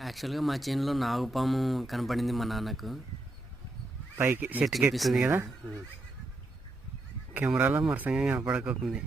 యాక్చువల్గా మా చేనులో నాగుపాము కనపడింది మా నాన్నకు. పైకి చెట్టుకి ఎక్కుతుంది కదా? కెమెరాలో మరసంగా కనపడకుంది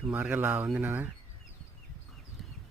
సుమారుగా లా ఉంది నాన్న.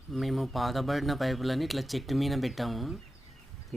మేము పాతబడిన పైపులని ఇట్లా చెట్టు మీద పెట్టాము.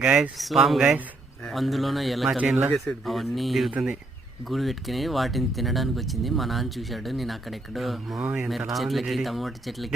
గైస్ సో, పామ్ గైస్ అందులోన చేనులో అవన్నీ దిగుతుంది. గూడు పెట్టుకుని వాటిని తినడానికి వచ్చింది మా నాన్న చూశాడు నేను అక్కడెక్కడో అమ్మో, ఎంత మిరప చెట్లకి. టమోటా చెట్లకి.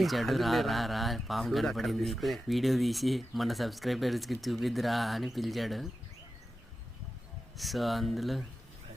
పిలిచాడు, రా రా రా పాము కనపడింది. వీడియో తీసి మన సబ్స్క్రైబర్స్కి చూపిద్దురా అని పిలిచాడు. సో అందులో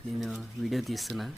నేను వీడియో తీస్తున్నా.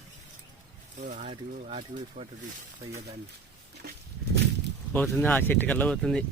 పోతుంది ఆ చెట్టు కల్లా పోతుంది.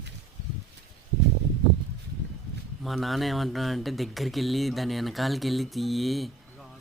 మా నాన్న ఏమంటున్నాడంటే దగ్గరికి వెళ్ళి దాని వెనకాలకి వెళ్ళి తీయి.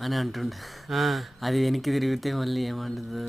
అని అంటుండ. అది వెనక్కి తిరిగితే మళ్ళీ ఏమంటుందో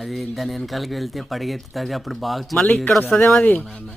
అది దాని వెనకాలకి వెళ్తే పడిగెత్తుతుంది అప్పుడు బాగా మళ్ళీ ఇక్కడ వస్తదేమో అది? నాన్న.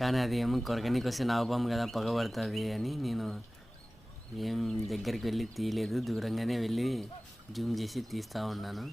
కానీ అది ఏమో కొరకనికి వస్తే నాగపాము కదా పగబడుతుంది అని నేను ఏం దగ్గరికి వెళ్ళి తీయలేదు. దూరంగానే వెళ్ళి జూమ్ చేసి తీస్తూ ఉన్నాను.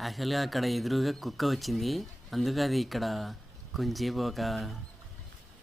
యాక్చువల్గా అక్కడ ఎదురుగా కుక్క వచ్చింది. అందుకు అది ఇక్కడ కొంచెంసేపు ఒక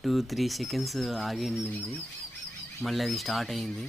టూ త్రీ సెకండ్స్ ఆగి ఉండింది. మళ్ళీ అది స్టార్ట్ అయింది.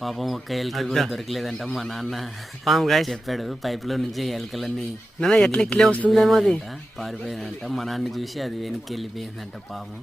పాపం ఒక్క ఎలుక కూడా దొరకలేదంట మా నాన్న పామ్ చెప్పాడు పైపులో నుంచి ఎలకలన్నీ నాన్న ఎట్లా ఇట్లే వస్తుందేమో అది? పారిపోయిందంట మా నాన్న చూసి అది వెనక్కి వెళ్ళిపోయిందంట పాము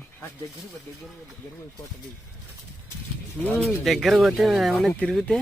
దగ్గర పోతే ఏమన్నా తిరిగితే?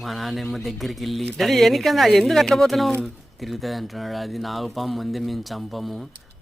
మా నాన్నేమో దగ్గరికి వెళ్ళి వెనకన్నా ఎందుకు అట్లా పోతున్నావు? తిరుగుతుంది అంటున్నాడు. అది నాగుపాము ముందే మేము చంపము.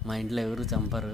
మా ఇంట్లో ఎవరు చంపరు.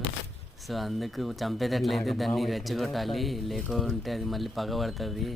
సో అందుకు చంపేటట్లయితే దాన్ని రెచ్చగొట్టాలి. లేకుంటే అది మళ్ళీ పగబడుతుంది.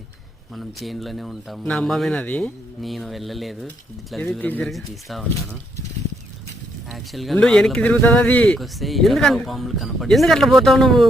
మనం చేనులోనే ఉంటాము. నా అమ్మమేనా అది నేను వెళ్ళలేదు. ఇట్లా దూరం నుంచి తీస్తా ఉన్నాను. యాక్చువల్గా వెనక్కి తిరుగుతుంది అది? ఇక్కడ నాగుపాములు కనపడి ఎందుకు అట్లా పోతావు నువ్వు?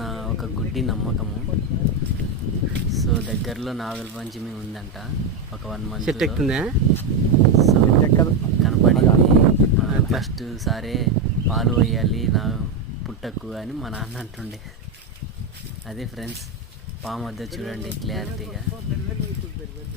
నా ఒక గుడ్డి నమ్మకము. సో దగ్గరలో నాగుల పంచమి ఉందంట. ఒక వన్ మంత్ ఎక్కుతుందా? సో కనపడింది. ఫస్ట్ సారే పాలు వేయాలి నా పుట్టకు అని మా నాన్న అంటుండే. అదే ఫ్రెండ్స్ పాము వద్ద చూడండి క్లారిటీగా.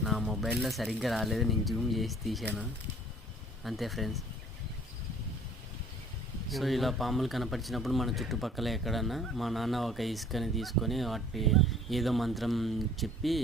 నా మొబైల్లో సరిగ్గా రాలేదు నేను జూమ్ చేసి తీశాను. అంతే ఫ్రెండ్స్. సో ఇలా పాములు కనపరిచినప్పుడు మన చుట్టుపక్కల ఎక్కడన్నా మా నాన్న ఒక ఇసుకని తీసుకొని వాటి ఏదో మంత్రం చెప్పి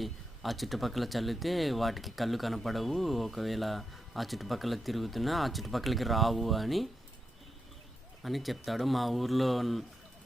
ఆ చుట్టుపక్కల చల్లితే వాటికి కళ్ళు కనపడవు. ఒకవేళ ఆ చుట్టుపక్కల తిరుగుతున్నా ఆ చుట్టుపక్కలకి రావు అని అని చెప్తాడు. మా ఊర్లో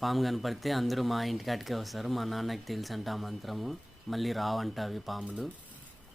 పాము కనపడితే అందరూ మా ఇంటికాటికే వస్తారు. మా నాన్నకి తెలుసు అంట ఆ మంత్రము. మళ్ళీ రావంట అవి పాములు.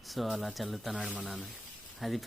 సో అలా చల్లుతున్నాడు మా నాన్న. అది